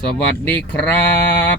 สวัสดีครับ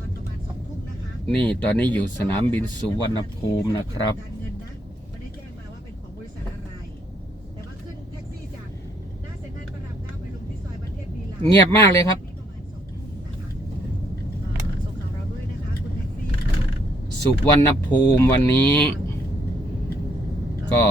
นี่ตอนนี้อยู่สนามบินสุวรรณภูมินะครับการเงินนะไม่ได้แจ้งมาว่าเป็นของบริษัทอะไรแต่ว่าขึ้นแท็กซี่จากหน้าเซ็นทรัลพระรามเก้าไปลงที่ซอยประเทศบีลาเงียบมากเลยครับนี่ประมาณสองทุ่มนะคะเอ่อส่งข่าวเราด้วยนะคะคุณแท็กซี่ค่ะสุวรรณภูมิวันนี้ ก็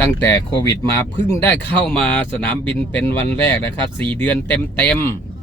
ตั้งแต่โควิดมาเพิ่งได้เข้ามาสนามบินเป็นวันแรกนะครับสี่เดือนเต็มเต็มๆ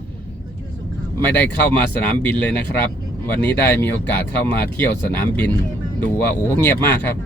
ไม่ได้เข้ามาสนามบินเลยนะครับ วันนี้ได้มีโอกาสเข้ามาเที่ยวสนามบิน ดูว่าโอ้เงียบมากครับ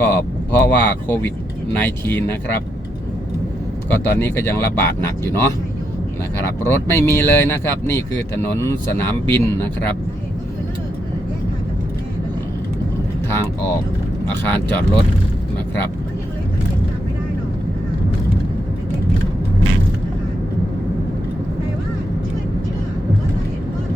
ก็เพราะว่าโควิด -19 นะครับ ก็ตอนนี้ก็ยังระบาดหนักอยู่เนาะนะครับรถไม่มีเลยนะครับ นี่คือถนนสนามบินนะครับ ทางออกอาคารจอดรถนะครับ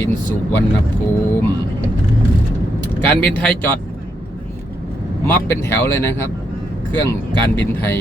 บินสุวรรณภูมิ การบินไทยจอดม็อบเป็นแถวเลยนะครับ เครื่องการบินไทย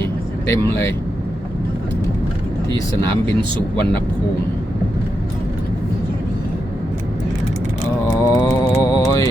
เต็มเลย ที่สนามบินสุวรรณภูมิโอ้ย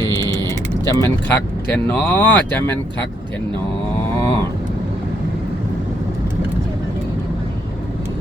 จะแมนคักเทนนอจะแมนคักเทนนอ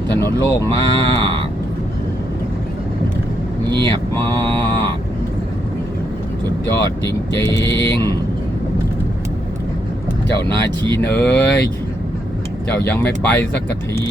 ถนนโล่งมาก งียบมากสุดยอดจริงๆ เจ้านายชีเนยเจ้ายังไม่ไปสักที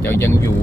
เจ้ายังอยู่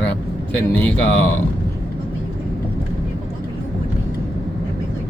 ครับ เส้นนี้ก็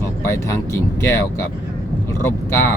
ออกไปทางกิ่งแก้วกับร่มเกล้า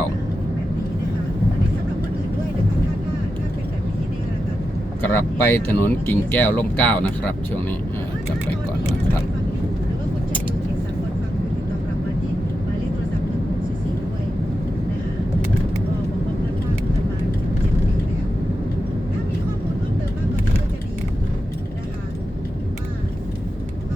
กลับไปถนนกิ่งแก้วร่มเกล้านะครับ ช่วงนี้เออกลับไปก่อนนะครับ